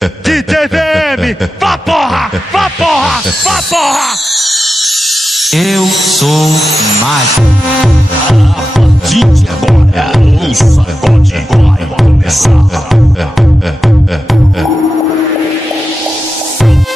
DJ VM, vá porra, vá porra, vá porra! Eu sou mágico. DJ agora, o sacode vai começar.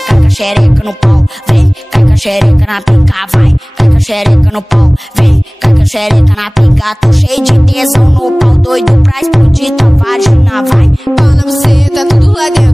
Cai com a xereca no pau, vem, cai com a xereca na pica, vai, cai com a xereca no pau, vem, cai com a xereca na pica, tô cheio de tesão no pau, doido pra explodir tua vagina, vai. Pau na buceta, tudo lá dentro.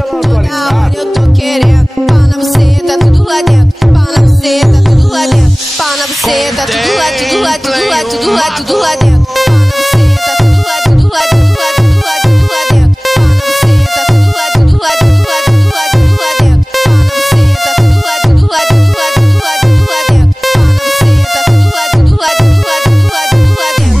Buceta, tudo lá, tudo lá, tudo lá, tudo lá, tudo lá dentro. Buceta, tudo lá, tudo lá, tudo lá, tudo lá, tudo lá dentro. Buceta, tudo lá, tudo lá, tudo lá, tudo lá, tudo lá dentro. Buceta, tudo lá, tudo lá, tudo lá, tudo lá, tudo lá dentro. Buceta, tudo lá, tudo lá, tudo lá, tudo lá, tudo lá dentro.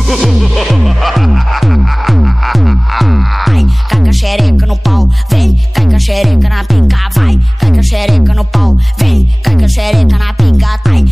Vai, cai com a xereca no pau, vem, cai com a xereca na pica, vai, cai com a xereca no pau, vem, cai com a xereca na pica, vai,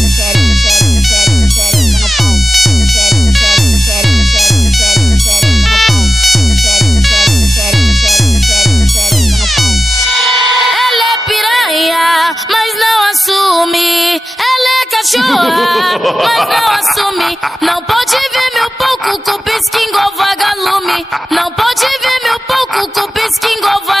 Cachorra, mas não assume. Não pode ver meu pouco com igual vagalume. Não pode ver meu pouco com igual vagalume.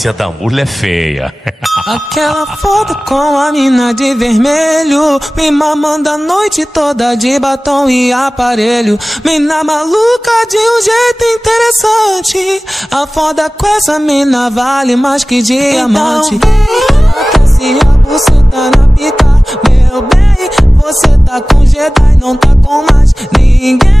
Da mulher feia. Aquela foto com a mina de vermelho Me mamando a noite toda de batom e aparelho. Mina maluca de um jeito interessante A foda com essa mina vale mais que diamante. Então, se a buceta na pica. Meu bem, você tá com Jedi Não tá com mais ninguém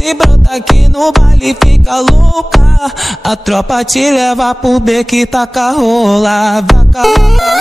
Se brota aqui no baile fica louca. A tropa te leva pro beco e taca rola. Vaca, vaca,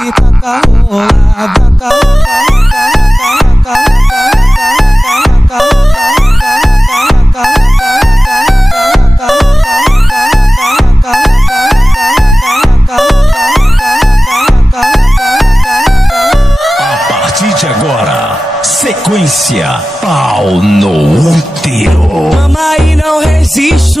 sequência pau no útero. Mamãe, não resisto,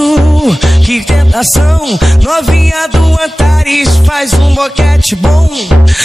que tentação. Novinha do Antares faz um boquete bom.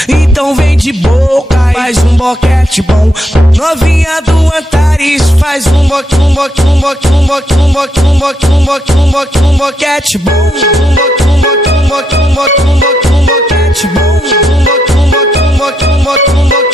Então vem de boca, faz um boquete bom. Novinha do Antares faz um boquete, um boquete, um boquete, um boquete, um boquete, um boquete, um boquete, um boquete, um boquete bom. Um boquete, um boquete, um boquete, um boquete, um boquete, um boquete bom. Um boquete, um boquete, um boquete, um boquete, um boquete,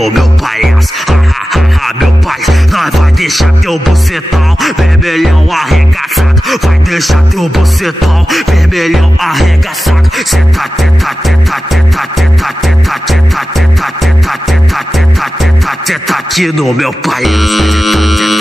no meu palhaço, ha, ha, ha, ha, meu palhaço. Nós vai deixar teu bucetão vermelhão arregaçado. Vai deixar teu bucetão vermelhão arregaçado. Senta, teta, teta, teta, teta, teta, teta, teta, teta, teta, teta, teta, teta aqui no meu palhaço.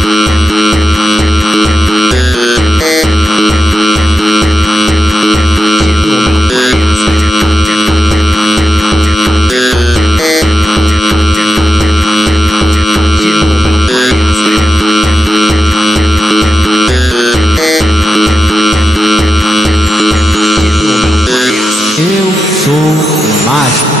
O mágico.